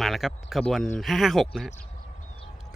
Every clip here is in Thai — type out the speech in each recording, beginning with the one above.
มาแล้วครับขบวน 556 นะฮะ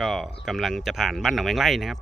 ก็กำลังจะผ่านบ้านหนองแวงไร่นะครับ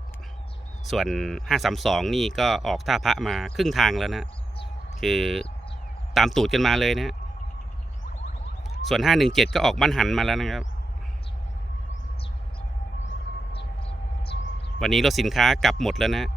ส่วน 532 นี่ก็ออกท่าพระมาครึ่งทางแล้วนะคือตามตูดกันมาเลยนะส่วน 517 ก็ออกบ้านหันมาแล้วนะครับ วันนี้รถสินค้ากลับหมดแล้วนะ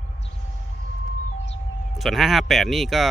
ส่วน 558 นี่ก็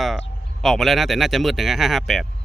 ออกมาแล้วนะ แต่น่าจะมืดนะฮะ558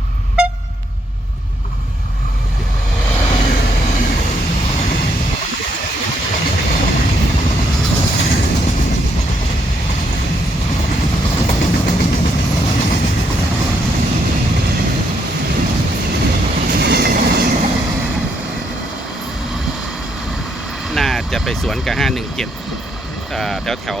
น่าจะไปสวนกับ 517แถวแถว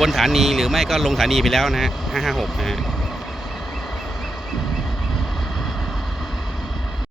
บนฐานีหรือไม่ก็ลงฐานีไปแล้วนะฮะ556นะฮะ